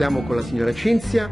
Siamo con la signora Cinzia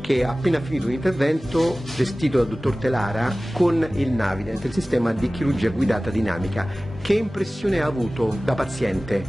che ha appena finito un intervento gestito dal dottor Telara con il Navident, il sistema di chirurgia guidata dinamica. Che impressione ha avuto da paziente?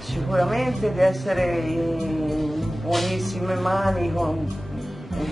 Sicuramente di essere in buonissime mani con,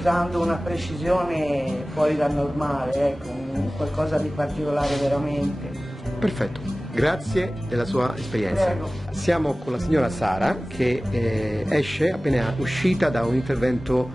usando una precisione fuori dal normale, ecco, qualcosa di particolare veramente. Perfetto, grazie della sua esperienza. Prego. Siamo con la signora Sara che eh, esce appena uscita da un intervento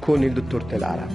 con il dottor Telara.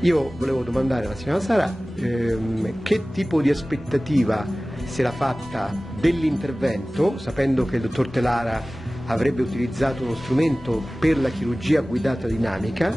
Io volevo domandare alla signora Sara ehm, che tipo di aspettativa si era fatta dell'intervento, sapendo che il dottor Telara avrebbe utilizzato uno strumento per la chirurgia guidata dinamica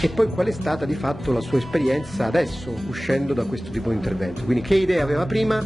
e poi qual è stata di fatto la sua esperienza adesso uscendo da questo tipo di intervento. Quindi che idea aveva prima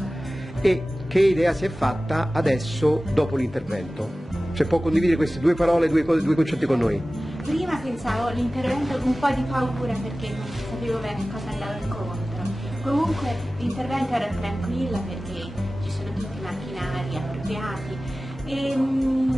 e che idea si è fatta adesso dopo l'intervento. Se può condividere queste due parole, due, cose, due concetti con noi. Prima pensavo l'intervento con un po' di paura perché non sapevo bene cosa andavo incontro. Comunque l'intervento era tranquilla perché ci sono tutti i macchinari appropriati e mm,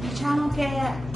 diciamo che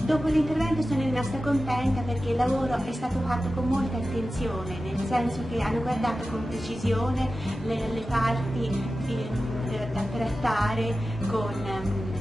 dopo l'intervento sono rimasta contenta perché il lavoro è stato fatto con molta attenzione, nel senso che hanno guardato con precisione le, le parti eh, da trattare con mm,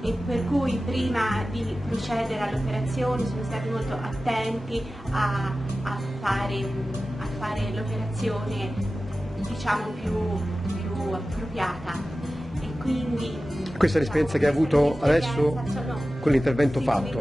e per cui prima di procedere all'operazione sono stati molto attenti a, a fare, fare l'operazione diciamo più, Questa è l'esperienza che ha avuto adesso con l'intervento fatto?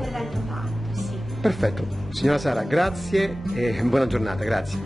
Perfetto. Signora Sara, grazie e buona giornata, grazie.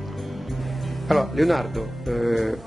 Allora, Leonardo, eh,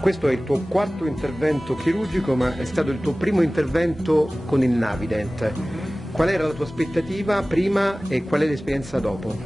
questo è il tuo quarto intervento chirurgico, ma è stato il tuo primo intervento con il Navident. Qual era la tua aspettativa prima e qual è l'esperienza dopo?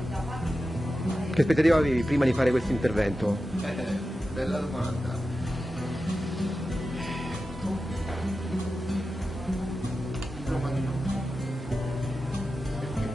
Che aspettativa avevi prima di fare questo intervento? Eh, bella domanda.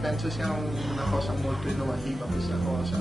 Penso sia un- una cosa molto innovativa questa cosa.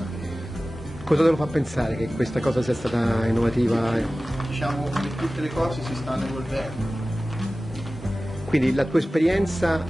Cosa te lo fa pensare che questa cosa sia stata innovativa? diciamo che tutte le cose si stanno evolvendo. Quindi la tua esperienza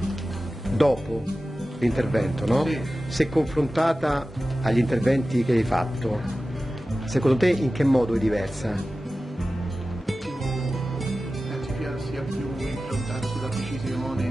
dopo l'intervento, no? Sì. Se confrontata agli interventi che hai fatto, secondo te in che modo è diversa? Più, penso sia più improntata sulla precisione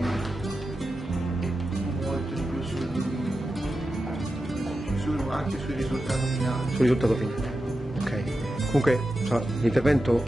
anche sui risultati finali. sul risultato finale. Ok. Comunque insomma, l'intervento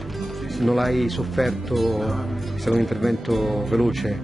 non l'hai sofferto, è stato un intervento veloce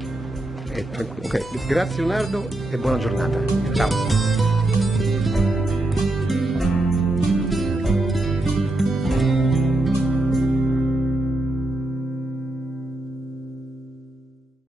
e tranquillo. Ok, grazie Leonardo e buona giornata. Ciao.